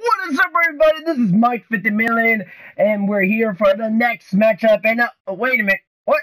What is up, everybody? This is Mike 50 Million, and we're here for the next matchup. And uh, oh, wait a minute, what?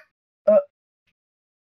Uh,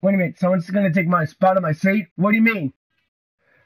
wait a minute. Someone's gonna take my spot on my seat. What do you mean?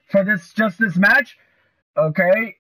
For this, just this match? Okay.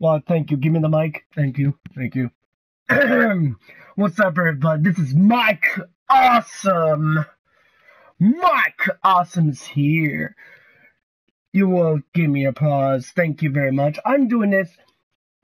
Well, thank you. Give me the mic. Thank you. Thank you. What's up, everybody? This is Mike Awesome. Mike Awesome's here. You will give me applause. Thank you very much. I'm doing this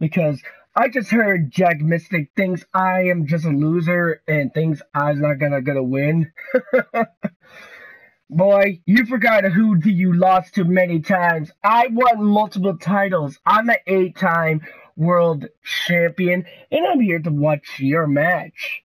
because I just heard Jack Mystic thinks I am just a loser and thinks I'm not gonna gonna win. Boy, you forgot who you lost to many times. I won multiple titles. I'm an eight-time world champion, and I'm here to watch your match.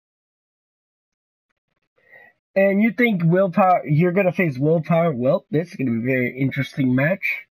And you think Will Power? You're gonna face Will Power? Well, this is gonna be a very interesting match.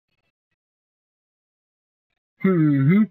Hmm.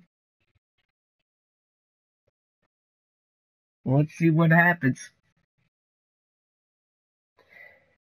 Let's see what happens.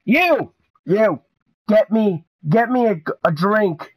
You, you, get me, get me a, a drink,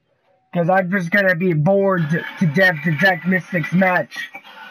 cause I'm just gonna be bored to, death to Jack Mystic's match.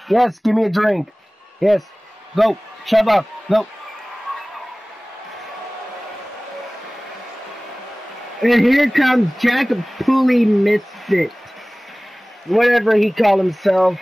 Yes, give me a drink. Yes, go, shove up, go. And here comes Jack Pulley Misfit. Whatever he called himself.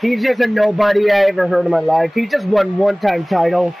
He's just a nobody I ever heard in my life. He just won one time title.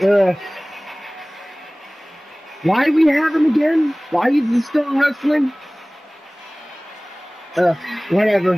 Ugh. Why do we have him again? Why is he still wrestling? Uh, whatever.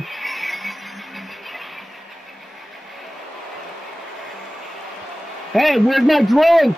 Hey, where's my drink?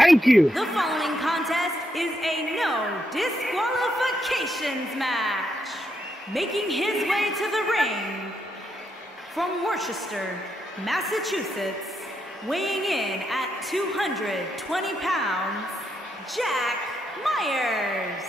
Thank you. The following contest is a no disqualifications match. Making his way to the ring from Worcester, Massachusetts, weighing in at 220 pounds, Jack Myers.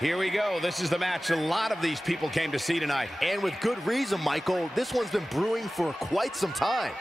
Here we go. This is the match a lot of these people came to see tonight. And with good reason, Michael. This one's been brewing for quite some time.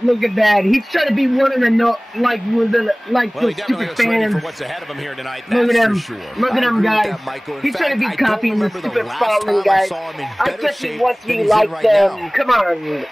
Look at that. He's trying to be one of the no, like with the like Well, the stupid fans. for what's ahead of him here tonight. Look at him. for sure. Look at him, guys. that, He's trying to be fact, copying the stupid following guys. I guess he wants he's in like right them. now. Come on.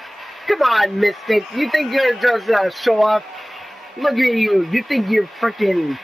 Come on, Mystic. You think you're just a show off? Look at you. You think you're freaking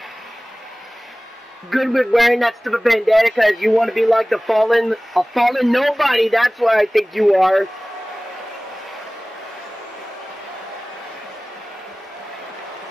good with wearing that stupid bandana because you want to be like the fallen, a fallen nobody. That's what I think you are.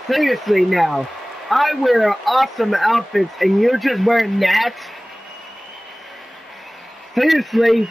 Seriously now. I wear awesome outfits and you're just wearing that? Seriously?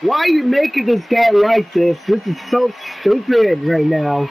Why are you making this guy like this? This is so stupid right now.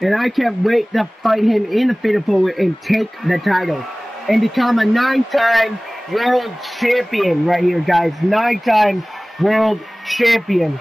And I can't wait to fight him in the Fatal Four and take the title. And become a nine-time world champion right here, guys. Nine-time world champion.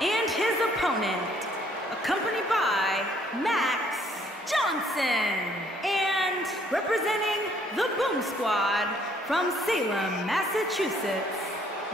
And his opponent, accompanied by Max Johnson. And representing the Boom Squad from Salem, Massachusetts,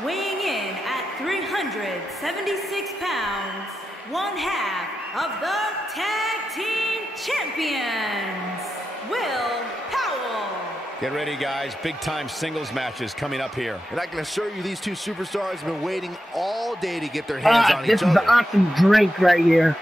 weighing in at 376 pounds, one half of the Tag Team Champions, Will Powell. Get ready, guys. Big time singles matches coming up here. And I can assure you these two superstars have been waiting all day to get their hands Ah, on this is other. an awesome drink right here.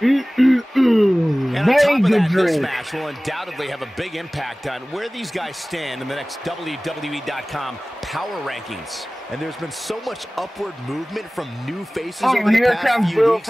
Mm-mm-mm. And on Very top of good that, this match will undoubtedly have a big impact on where these guys stand in the next WWE.com power rankings. And there's been so much upward movement from new faces Oh, over the here past few weeks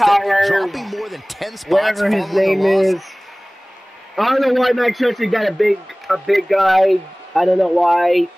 dropping more than 10 spots Whatever his name the loss. is. I don't know why Max Chester got a big a big guy. I don't know why.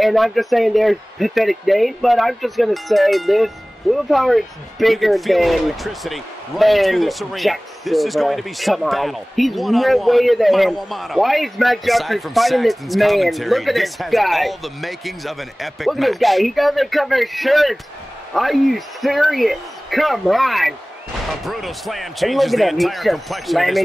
And I'm just saying there's pathetic name, but I'm just gonna say this Will Power is bigger can feel the than electricity running through this arena. Jack This is going to be some Come on. battle. He's no One-on-one, way than him. mano. Why is Matt Aside Johnson from fighting this man? Look at this this has guy. all the makings of an epic Look at match. this guy. He doesn't cover his shirt. Are you serious? Come on. A brutal slam And changes look the at him. He's entire just complexion of this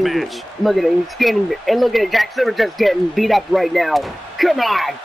slamming. match. Look at him. He's getting. And look at it. Jack Silver just getting beat up right now. Come on.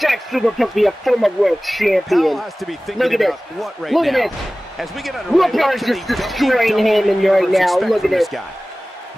Jack Silver supposed to be a former world champion. has to be thinking Look at about this. what right Look at this. As we get Will underway, Power's what can just destroying WWE him in right now. Look at this this. guy?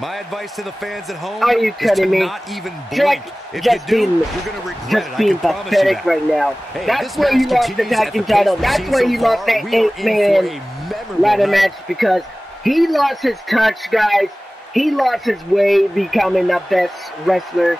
My advice to the fans at home Are you is kidding to me? not even blink. Jack if just you do, being you're going to regret just it. being I can promise you pathetic that. right now. Hey, That's where he lost the tag team title. That's seen where so lost that We eight in man for a memorable ladder match because he lost his touch, guys. He lost his way becoming the best wrestler.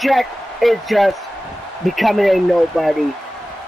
Jack is just becoming a nobody.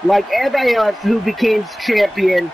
Like everybody else who became champion,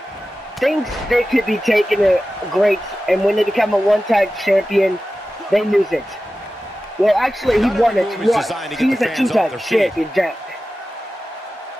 thinks they could be taken a great, and when they become a one-time champion, they lose it. Well, actually, he won it once. designed to get He's a two-time feet. champion, Jack.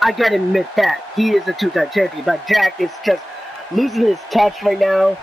I gotta admit that he is a two-time champion, but Jack is just losing his touch right now,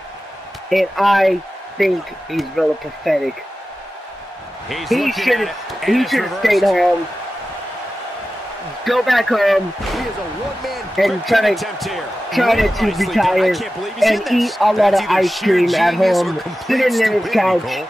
and I think he's really pathetic. He's He should have. He should have stayed home. Go back home He is a one-man and try to try to, to retire I can't believe he's and eat a lot of ice cream at home, sitting in his couch Cole.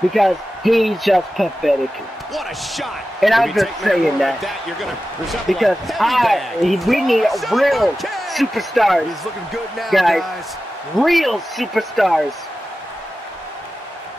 because he's just pathetic. What a shot. And If I'm just saying that. that you're gonna Because heavy I, bag. we need real superstars, He's looking good now, Guys. guys. real superstars.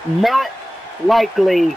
Not likely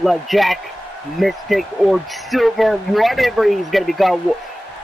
like Jack Mystic or Silver, whatever he's gonna be called,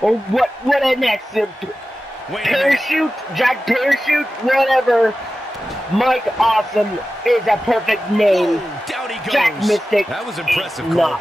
or what what a next uh, Wait a minute. parachute, Jack Parachute, whatever. Mike Awesome is a perfect name. Down he goes. Jack Mystic That was impressive, not.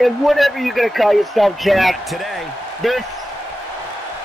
And whatever you're gonna call yourself, Jack, Not today. this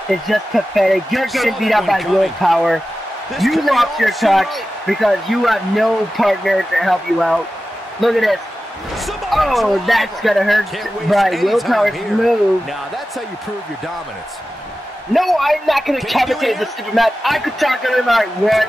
is just pathetic. You're getting beat up by coming. Will Power. This You lost your touch wrote. Because you have no partner to help you out. Look at this. Oh, that's gonna hurt by Will Power's move. Now, that's how you prove your dominance. No, I'm not gonna do this stupid match. I could talk about it what.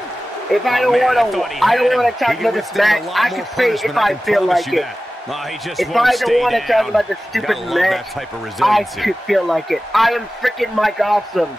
If I don't want to, I don't him. want to talk about this match. I can say if I I feel like it. that. He just If I don't want to talk about the stupid match, type of I could feel like it. I am freaking Mike Awesome.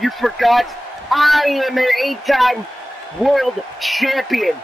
You forgot I am an eight-time world champion.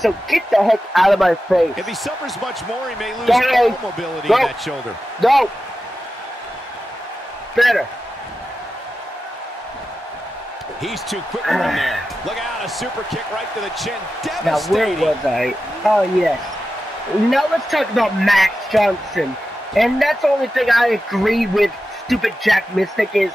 So get the heck out of my face. If he suffers much more, he may lose all mobility Go. in that shoulder. No. Better. He's too quick for him there. Look out, a super kick right to the chin. Now where was I? Oh yes. Now let's talk about Max Johnson. And that's the only thing I agree with stupid Jack Mystic is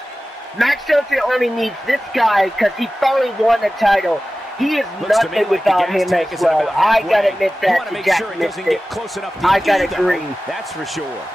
Max Johnson only needs this guy because he finally won the title. He is Looks nothing like without him as well. I gotta admit You that make Jack sure he doesn't Mystic get close enough to I gotta agree. That's for sure.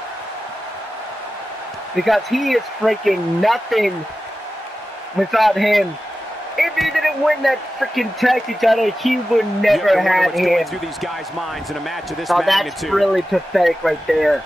because he is freaking nothing without him. If he didn't win that freaking tag title, he would You have never to have what's going him. through these guys' minds in a match of this that's magnitude. really pathetic right there.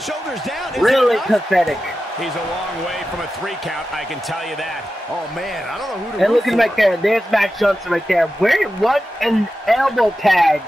Shoulders down. Is Really pathetic. He's a long way from a three count, I can tell you that. Oh, man, I don't know who to And look at him right there. There's Max Johnson right there. Where? What an elbow pad.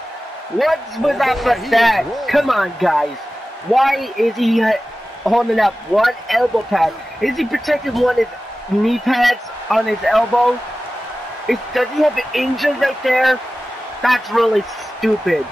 What's with Oh, up boy, with he is that? Come on, guys. Why is he uh, holding up one elbow pad? Is he protecting one of his knee pads on his elbow? Is, does he have an injury right there? That's really stupid.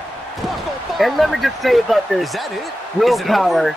And let me just say about this. Is that it Will Power.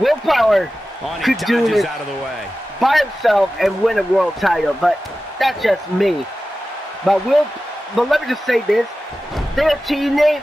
Will Power On could do this out of the way. by himself and win a world title, but that's just me. But Will, but let me just say this: their team name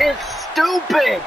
is stupid.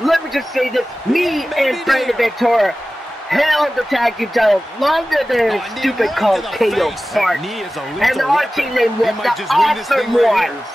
Let me just say this: me Yeah, and Brandon. Ventura held the tag team titles longer than Oh, a stupid right called KO face. Fart. Knee is a lethal And our weapon. team name was the just win this thing Awesome right. Ones.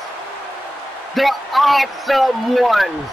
The Awesome Ones.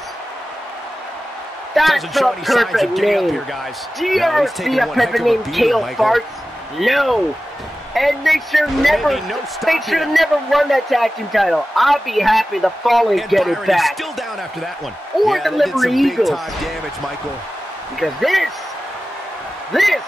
That's Doesn't show the any signs of perfect getting up name. here, guys. Do you ever see a perfect name KO Farts? No. And they should never no they should never won that tag team title. I'll be happy the And get Byron it back. still down after that one. or yeah, the Liberty Eagles. damage, Michael. Because this this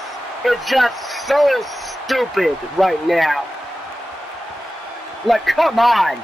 is just so stupid right now. Like come on.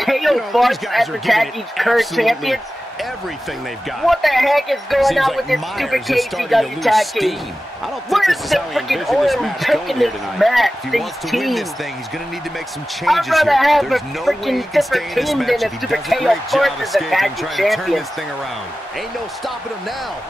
KO know, Farts as the tag team's current champions. Everything they've got. What the heck is going Seems on like with this Myers stupid to KCW tag team? I don't think Where's this is the how he freaking envisioned this match going here this tonight. match? If he wants to win this thing, he's going to need to make some changes here. have a There's no way freaking he can stay different in this team match than a if he stupid does a KO great job Force as a escaping, trying to turn this thing around. Ain't no stopping him now.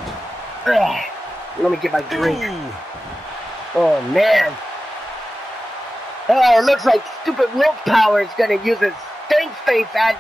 Ugh. Let me get my drink. Ooh. Oh man. Oh, it looks like stupid Will Power is gonna use his stink face at.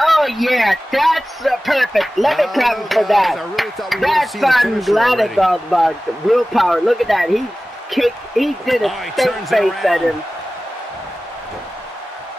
Oh yeah, that's uh, perfect. Let me Uh, clap for that. I really thought we would have That's I'm glad already. about about the Will Power. Look at that. He kicked. He did a Oh, it face at him.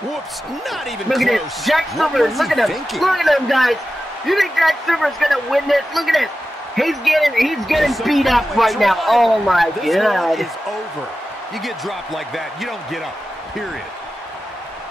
Whoops, not even Look at close. this. Jack Silver. Look at him. thinking? Look at him, guys. You think Jack Silver is gonna win this? Look at this. He's getting he's getting beat up right now. Oh my This god. is over. You get dropped like that, you don't get up. Period.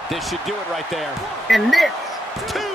This should do it right there. And this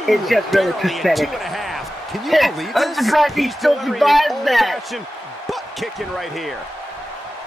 Is just really pathetic. Two and a half. Can you Yeah, believe I'm surprised he still survived that. butt kicking right here.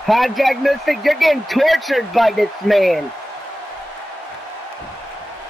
Hi, Jack Mystic, you're getting tortured by this man.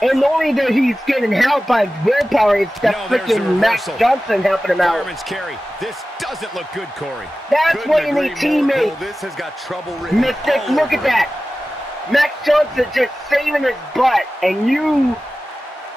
And only that he's getting help by Will Power, it's the No, freaking Max. Johnson helping him out. Fireman's carry. This doesn't look good, Corey. That's Couldn't why you need more, teammates. This has got trouble Mystic, look at it. that. Max Johnson just saving his butt, and you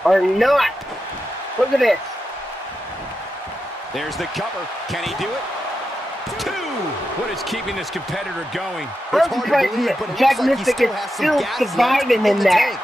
are not. Look at this. There's the cover. Can he do it? Two. What is keeping this competitor going? It's I'm hard to surprised believe, but Jack like Mystic still is still surviving in in that. tank.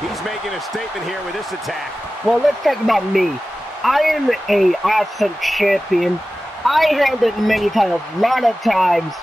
He's making a statement here with this attack. Well, let's talk about me. I am a awesome champion. I held it many times, a lot of times,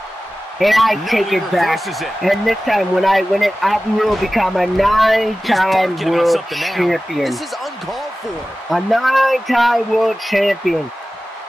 and I No, take it back. it. And this time, when I win it, I will become a nine-time world champion. This is uncalled for. A nine-time world champion.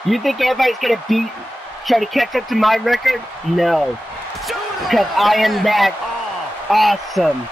You think everybody's gonna beat, try to catch up to my record? No, because I am that awesome.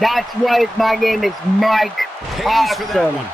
That's why my name is Mike Awesome.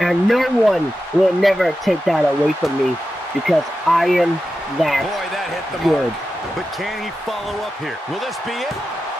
And no one will never take that away from me because I am that Boy, that hit the good. mark. But can he follow up here? Will this be it?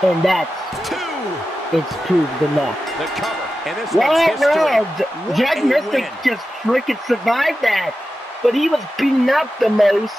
And that's Two. it's proved enough. The cover. And this history. no, What Jack Mystic win. just freaking survived that. But he was beaten up the most.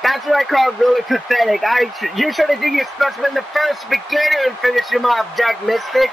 That's what I call really pathetic. I You should have did your special in the first beginning and finish him off, Jack Mystic.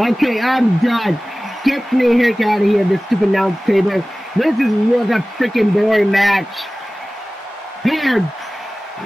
Okay, I'm done. Get me the heck out of here, this stupid announce table. This is was a freaking boring match. Here,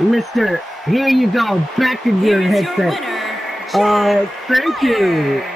Mister, here you go. Back to your Here's your headset. winner, Uh, thank you,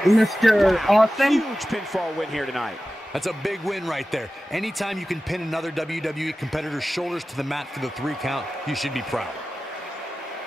Myers. Mr. Awesome. Huge pinfall win here tonight. That's a big win right there. Anytime you can pin another WWE competitor's shoulders to the mat for the three count, you should be proud.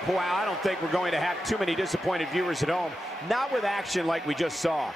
Wow, I don't think we're going to have too many disappointed viewers at home. Not with action like we just saw.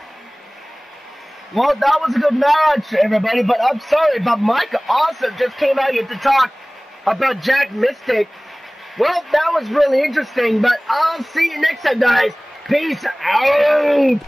Well, that was a good match, everybody, but I'm sorry, but Mike Awesome just came out here to talk about Jack Mystic. Well, that was really interesting, but I'll see you next time, guys. Peace out.